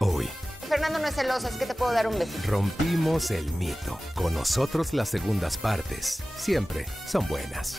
hoy. Fernando no es celoso, así que te puedo dar un besito. Rompimos el mito. Con nosotros las segundas partes siempre son buenas.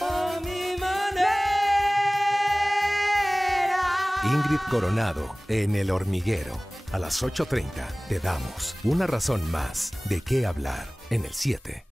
Ingrid Coronado en El Hormiguero. A las 8.30 te damos una razón más de qué hablar en el 7.